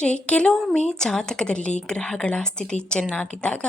ಸ್ನೇಹಿತರೆ ಕೆಲವೊಮ್ಮೆ ಜಾತಕದಲ್ಲಿ ಗ್ರಹಗಳ ಸ್ಥಿತಿ ಚೆನ್ನಾಗಿದ್ದಾಗ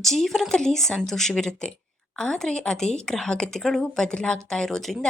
ಜೀವನದಲ್ಲಿ ಸಂತೋಷವಿರುತ್ತೆ. ಆದರೆ ಅದೇ ಗ್ರಹಗತಿಗಳು ಬದಲಾಗ್ತಾ ಇರೋದ್ರಿಂದ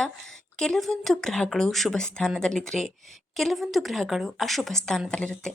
ಕೆಲವೊಂದು ಗ್ರಹಗಳು ಶುಭ ಸ್ಥಾನದಲ್ಲಿದ್ದರೆ ಕೆಲವೊಂದು ಗ್ರಹಗಳು ಅಶುಭ ಸ್ಥಾನದಲ್ಲಿರುತ್ತೆ.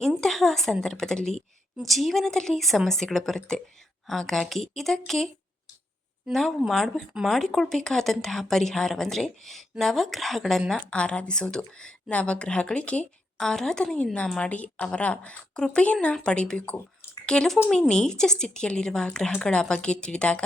ಇಂತಹ ಸಂದರ್ಭದಲ್ಲಿ ಜೀವನದಲ್ಲಿ ಸಮಸ್ಯೆಗಳು ಬರುತ್ತೆ. ಹಾಗಾಗಿ ಇದಕ್ಕೆ ನಾವು ಮಾಡಬೇಕು ಮಾಡಿಕೊಳ್ಬೇಕಾದಂತಹ ಪರಿಹಾರವಂದರೆ ನವಗ್ರಹಗಳನ್ನು ಆರಾಧಿಸೋದು. ನವಗ್ರಹಗಳಿಗೆ ಆರಾಧನೆಯನ್ನು ಮಾಡಿ ಅವರ ಕೃಪೆಯನ್ನು ಪಡಿಬೇಕು. ಕೆಲವೊಮ್ಮೆ ನೀಚ ಸ್ಥಿತಿಯಲ್ಲಿರುವ ಗ್ರಹಗಳ ಬಗ್ಗೆ ತಿಳಿದಾಗ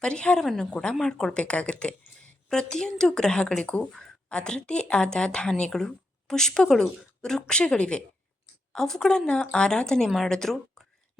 ಪರಿಹಾರವನ್ನು ಕೂಡ ಮಾಡಿಕೊಳ್ಬೇಕಾಗತ್ತೆ. ಪ್ರತಿಯೊಂದು ಗ್ರಹಗಳಿಗೂ ಅದರದ್ದೇ ಆದ ಧಾನ್ಯಗಳು, ಪುಷ್ಪಗಳು, ವೃಕ್ಷಗಳಿವೆ. ಅವುಗಳನ್ನು ಆರಾಧನೆ ಮಾಡಿದ್ರೂ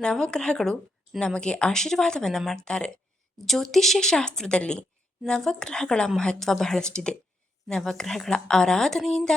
ನವಗ್ರಹಗಳು ನಮಗೆ ಆಶೀರ್ವಾದವನ್ನು ಮಾಡ್ತಾರೆ. ಜ್ಯೋತಿಷ್ಯ ಶಾಸ್ತ್ರದಲ್ಲಿ ನವಗ್ರಹಗಳ ಮಹತ್ವ ಬಹಳಷ್ಟಿದೆ. ನವಗ್ರಹಗಳ ಆರಾಧನೆಯಿಂದ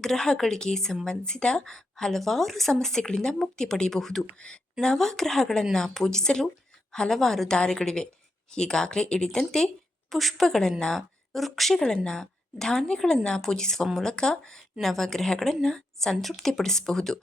ಗ್ರಹಗಳಿಗೆ ಸಂಬಂಧಿಸಿದ ಹಲವಾರು ಸಮಸ್ಯೆಗಳಿಂದ ಮುಕ್ತಿ ಪಡೆಯಬಹುದು. ನವಗ್ರಹಗಳನ್ನು ಪೂಜಿಸಲು ಹಲವಾರು ದಾರಿಗಳಿವೆ. ಈಗಾಗಲೇ ಹೇಳಿದಂತೆ ಪುಷ್ಪಗಳನ್ನು, ವೃಕ್ಷಗಳನ್ನು, ಧಾನ್ಯಗಳನ್ನು ಪೂಜಿಸುವ ಮೂಲಕ ನವಗ್ರಹಗಳನ್ನು ಸಂತೃಪ್ತಿಪಡಿಸಬಹುದು.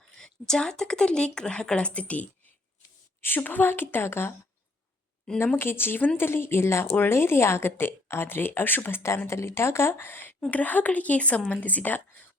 ಜಾತಕದಲ್ಲಿ ಗ್ರಹಗಳ ಸ್ಥಿತಿ ಶುಭವಾಗಿದ್ದಾಗ ನಮಗೆ ಜೀವನದಲ್ಲಿ ಎಲ್ಲ ಒಳ್ಳೆಯದೇ ಆಗುತ್ತೆ. ಆದರೆ ಅಶುಭ ಸ್ಥಾನದಲ್ಲಿದ್ದಾಗ ಗ್ರಹಗಳಿಗೆ ಸಂಬಂಧಿಸಿದ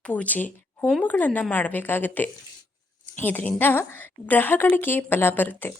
ಪೂಜೆ, ಹೋಮಗಳನ್ನು ಮಾಡಬೇಕಾಗತ್ತೆ. ಇದರಿಂದ ಗ್ರಹಗಳಿಗೆ ಬಲ ಬರುತ್ತೆ.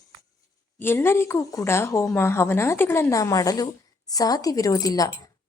ಎಲ್ಲರಿಗೂ ಕೂಡ ಹೋಮ, ಹವನಾದಿಗಳನ್ನು ಮಾಡಲು ಸಾಧ್ಯವಿರುವುದಿಲ್ಲ.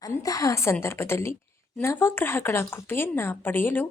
ಅಂತಹ ಸಂದರ್ಭದಲ್ಲಿ ನವಗ್ರಹಗಳ ಕೃಪೆಯನ್ನು ಪಡೆಯಲು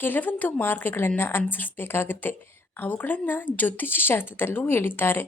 ಕೆಲವೊಂದು ಮಾರ್ಗಗಳನ್ನು ಅನುಸರಿಸಬೇಕಾಗುತ್ತೆ. ಅವುಗಳನ್ನು ಜ್ಯೋತಿಷ್ಯ ಶಾಸ್ತ್ರದಲ್ಲೂ ಹೇಳಿದ್ದಾರೆ.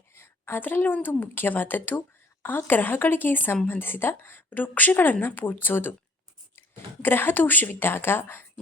ಅದರಲ್ಲಿ ಒಂದು ಮುಖ್ಯವಾದದ್ದು ಆ ಗ್ರಹಗಳಿಗೆ ಸಂಬಂಧಿಸಿದ ವೃಕ್ಷಗಳನ್ನು ಪೂಜಿಸೋದು. ಗ್ರಹದೋಷವಿದ್ದಾಗ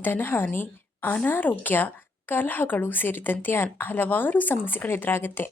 ಧನಹಾನಿ, ಅನಾರೋಗ್ಯ, ಕಲಹಗಳು ಸೇರಿದಂತೆ ಹಲವಾರು ಸಮಸ್ಯೆಗಳು ಎದುರಾಗುತ್ತೆ.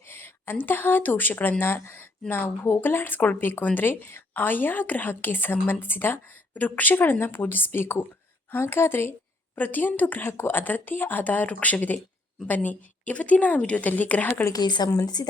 ಅಂತಹ ದೋಷಗಳನ್ನು ನಾವು ಹೋಗಲಾಡಿಸ್ಕೊಳ್ಬೇಕು ಅಂದರೆ ಆಯಾ ಗ್ರಹಕ್ಕೆ ಸಂಬಂಧಿಸಿದ ವೃಕ್ಷಗಳನ್ನು ಪೂಜಿಸಬೇಕು. ಹಾಗಾದರೆ ಪ್ರತಿಯೊಂದು ಗ್ರಹಕ್ಕೂ ಅದರದ್ದೇ ಆದ ವೃಕ್ಷವಿದೆ. ಬನ್ನಿ. ಇವತ್ತಿನ ವಿಡಿಯೋದಲ್ಲಿ ಗ್ರಹಗಳಿಗೆ ಸಂಬಂಧಿಸಿದ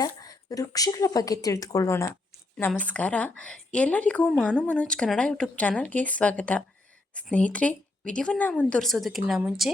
ವೃಕ್ಷಗಳ ಬಗ್ಗೆ ತಿಳಿದುಕೊಳ್ಳೋಣ. ನಮಸ್ಕಾರ. ಎಲ್ಲರಿಗೂ ಮಾನು ಮನೋಜ್ ಕನ್ನಡ ಯೂಟ್ಯೂಬ್ ಚಾನಲ್ಗೆ ಸ್ವಾಗತ. ಸ್ನೇಹಿತರೆ, ವಿಡಿಯೋವನ್ನು ಮುಂದುವರಿಸೋದಕ್ಕಿಂತ ಮುಂಚೆ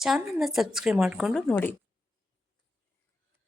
ಚಾನಲ್ನ ಸಬ್ಸ್ಕ್ರೈಬ್ ಮಾಡಿಕೊಂಡು ನೋಡಿ.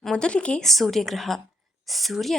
ಮೊದಲಿಗೆ ಸೂರ್ಯಗ್ರಹ. ಸೂರ್ಯ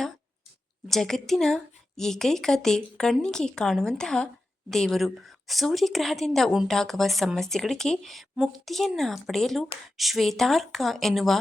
ಜಗತ್ತಿನ ಏಕೈಕ ದೇ ಕಣ್ಣಿಗೆ ಕಾಣುವಂತಹ ದೇವರು ಸೂರ್ಯಗ್ರಹದಿಂದ ಉಂಟಾಗುವ ಸಮಸ್ಯೆಗಳಿಗೆ ಮುಕ್ತಿಯನ್ನು ಪಡೆಯಲು ಶ್ವೇತಾರ್ಕ ಎನ್ನುವ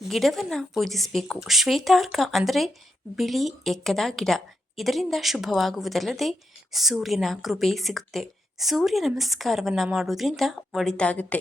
ಗಿಡವನ್ನು ಪೂಜಿಸಬೇಕು. ಶ್ವೇತಾರ್ಕ ಅಂದರೆ ಬಿಳಿ ಎಕ್ಕದ ಗಿಡ. ಇದರಿಂದ ಶುಭವಾಗುವುದಲ್ಲದೆ ಸೂರ್ಯನ ಕೃಪೆ ಸಿಗುತ್ತೆ. ಸೂರ್ಯ ನಮಸ್ಕಾರವನ್ನು ಮಾಡುವುದರಿಂದ ಒಳಿತಾಗುತ್ತೆ.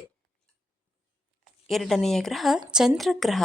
ಎರಡನೆಯ ಗ್ರಹ ಚಂದ್ರಗ್ರಹ.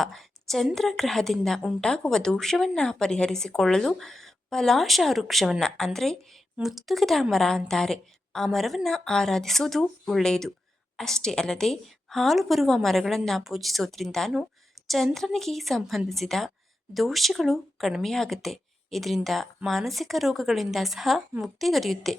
ಚಂದ್ರಗ್ರಹದಿಂದ ಉಂಟಾಗುವ ದೋಷವನ್ನು ಪರಿಹರಿಸಿಕೊಳ್ಳಲು ಪಲಾಶ ವೃಕ್ಷವನ್ನು ಅಂದರೆ ಮುತ್ತುಗದ ಮರ ಅಂತಾರೆ. ಆ ಮರವನ್ನು ಆರಾಧಿಸುವುದು ಒಳ್ಳೆಯದು. ಅಷ್ಟೇ ಅಲ್ಲದೆ ಹಾಲು ಬರುವ ಮರಗಳನ್ನು ಪೂಜಿಸೋದ್ರಿಂದನೂ ಚಂದ್ರನಿಗೆ ಸಂಬಂಧಿಸಿದ ದೋಷಗಳು ಕಡಿಮೆಯಾಗುತ್ತೆ. ಇದರಿಂದ ಮಾನಸಿಕ ರೋಗಗಳಿಂದ ಸಹ ಮುಕ್ತಿ ದೊರೆಯುತ್ತೆ.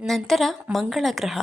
ನಂತರ ಮಂಗಳ ಗ್ರಹ.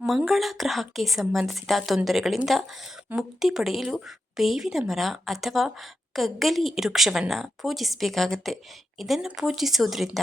ಮಂಗಳ ಗ್ರಹಕ್ಕೆ ಸಂಬಂಧಿಸಿದ ತೊಂದರೆಗಳಿಂದ ಮುಕ್ತಿ ಪಡೆಯಲು ಬೇವಿನ ಮರ ಅಥವಾ ಕಗ್ಗಲಿ ವೃಕ್ಷವನ್ನು ಪೂಜಿಸಬೇಕಾಗತ್ತೆ. ಇದನ್ನು ಪೂಜಿಸೋದ್ರಿಂದ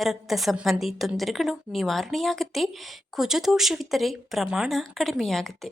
ರಕ್ತ ಸಂಬಂಧಿ ತೊಂದರೆಗಳು ನಿವಾರಣೆಯಾಗುತ್ತೆ. ಕುಜದೋಷವಿದ್ದರೆ ಪ್ರಮಾಣ ಕಡಿಮೆಯಾಗುತ್ತೆ.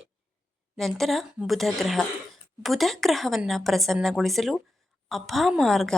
ನಂತರ ಬುಧ ಗ್ರಹ ಬುಧ ಗ್ರಹವನ್ನು ಪ್ರಸನ್ನಗೊಳಿಸಲು ಅಪಾಮಾರ್ಗ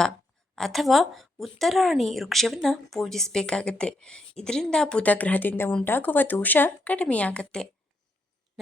ಅಥವಾ ಉತ್ತರಾಣಿ ವೃಕ್ಷವನ್ನು ಪೂಜಿಸಬೇಕಾಗತ್ತೆ. ಇದರಿಂದ ಬುಧ ಗ್ರಹದಿಂದ ಉಂಟಾಗುವ ದೋಷ ಕಡಿಮೆಯಾಗತ್ತೆ.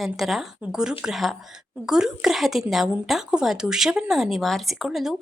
ನಂತರ ಗುರುಗ್ರಹ. ಗುರುಗ್ರಹದಿಂದ ಉಂಟಾಗುವ ದೋಷವನ್ನು ನಿವಾರಿಸಿಕೊಳ್ಳಲು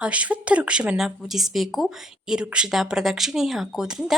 ಅಶ್ವತ್ಥ ವೃಕ್ಷವನ್ನು ಪೂಜಿಸಬೇಕು. ಈ ವೃಕ್ಷದ ಪ್ರದಕ್ಷಿಣೆ ಹಾಕೋದ್ರಿಂದ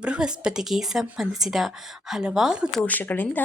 ಬೃಹಸ್ಪತಿಗೆ ಸಂಬಂಧಿಸಿದ ಹಲವಾರು ದೋಷಗಳಿಂದ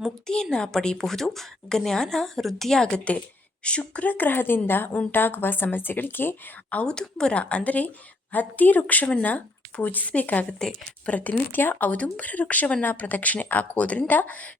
ಮುಕ್ತಿಯನ್ನು ಪಡೆಯಬಹುದು. ಜ್ಞಾನ ವೃದ್ಧಿಯಾಗುತ್ತೆ. ಶುಕ್ರ ಗ್ರಹದಿಂದ ಉಂಟಾಗುವ ಸಮಸ್ಯೆಗಳಿಗೆ ಔದುಂಬರ ಅಂದರೆ ಹತ್ತಿ ವೃಕ್ಷವನ್ನು ಪೂಜಿಸಬೇಕಾಗುತ್ತೆ. ಪ್ರತಿನಿತ್ಯ ಔದುಂಬರ ವೃಕ್ಷವನ್ನು ಪ್ರದಕ್ಷಿಣೆ ಹಾಕೋದ್ರಿಂದ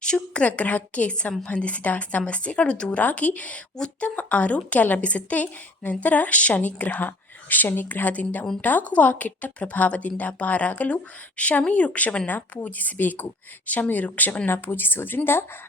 ಶುಕ್ರ ಗ್ರಹಕ್ಕೆ ಸಂಬಂಧಿಸಿದ ಸಮಸ್ಯೆಗಳು ದೂರಾಗಿ ಉತ್ತಮ ಆರೋಗ್ಯ ಲಭಿಸುತ್ತೆ. ನಂತರ ಶನಿಗ್ರಹ. ಶನಿಗ್ರಹದಿಂದ ಉಂಟಾಗುವ ಕೆಟ್ಟ ಪ್ರಭಾವದಿಂದ ಪಾರಾಗಲು ಶಮಿ ವೃಕ್ಷವನ್ನು ಪೂಜಿಸಬೇಕು. ಶಮಿ ವೃಕ್ಷವನ್ನು ಪೂಜಿಸುವುದರಿಂದ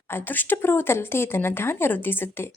ಅದೃಷ್ಟ ಬರುವುದಲ್ಲದೆ ಧನಧಾನ್ಯ ವೃದ್ಧಿಸುತ್ತೆ.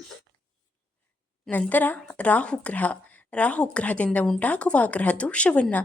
ನಂತರ ರಾಹುಗ್ರಹ ರಾಹುಗ್ರಹದಿಂದ ಉಂಟಾಗುವ ಗ್ರಹ ದೋಷವನ್ನು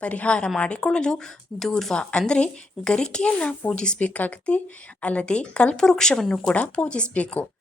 ಪರಿಹಾರ ಮಾಡಿಕೊಳ್ಳಲು ದೂರ್ವ ಅಂದರೆ ಗರಿಕೆಯನ್ನು ಪೂಜಿಸಬೇಕಾಗುತ್ತೆ. ಅಲ್ಲದೆ ಕಲ್ಪವೃಕ್ಷವನ್ನು ಕೂಡ ಪೂಜಿಸಬೇಕು.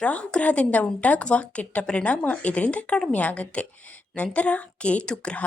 ರಾಹುಗ್ರಹದಿಂದ ಉಂಟಾಗುವ ಕೆಟ್ಟ ಪರಿಣಾಮ ಇದರಿಂದ ಕಡಿಮೆಯಾಗುತ್ತೆ ನಂತರ ಕೇತು ಗ್ರಹ.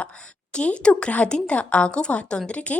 ಕೇತು ಗ್ರಹದಿಂದ ಆಗುವ ತೊಂದರೆಗೆ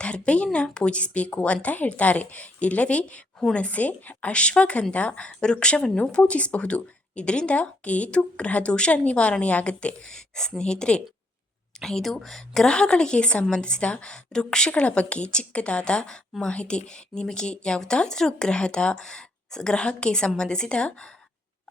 ದರ್ಬೆಯನ್ನು ಪೂಜಿಸಬೇಕು ಅಂತ ಹೇಳ್ತಾರೆ. ಇಲ್ಲವೇ ಹುಣಸೆ, ಅಶ್ವಗಂಧ ವೃಕ್ಷವನ್ನು ಪೂಜಿಸಬಹುದು. ಇದರಿಂದ ಕೇತು ಗ್ರಹ ದೋಷ ನಿವಾರಣೆಯಾಗುತ್ತೆ. ಸ್ನೇಹಿತರೆ, ಇದು ಗ್ರಹಗಳಿಗೆ ಸಂಬಂಧಿಸಿದ ವೃಕ್ಷಗಳ ಬಗ್ಗೆ ಚಿಕ್ಕದಾದ ಮಾಹಿತಿ. ನಿಮಗೆ ಯಾವುದಾದರೂ ಗ್ರಹದ ಗ್ರಹಕ್ಕೆ ಸಂಬಂಧಿಸಿದ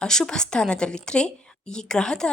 ಅಶುಭ ಸ್ಥಾನದಲ್ಲಿದ್ದರೆ, ಈ ಗ್ರಹದ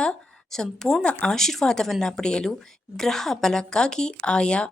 ಸಂಪೂರ್ಣ ಆಶೀರ್ವಾದವನ್ನು ಪಡೆಯಲು ಗ್ರಹ ಬಲಕ್ಕಾಗಿ ಆಯಾ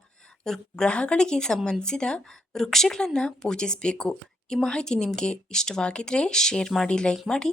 ಗ್ರಹಗಳಿಗೆ ಸಂಬಂಧಿಸಿದ ವೃಕ್ಷಗಳನ್ನು ಪೂಜಿಸಬೇಕು. ಈ ಮಾಹಿತಿ ನಿಮಗೆ ಇಷ್ಟವಾಗಿದ್ದರೆ ಶೇರ್ ಮಾಡಿ, ಲೈಕ್ ಮಾಡಿ.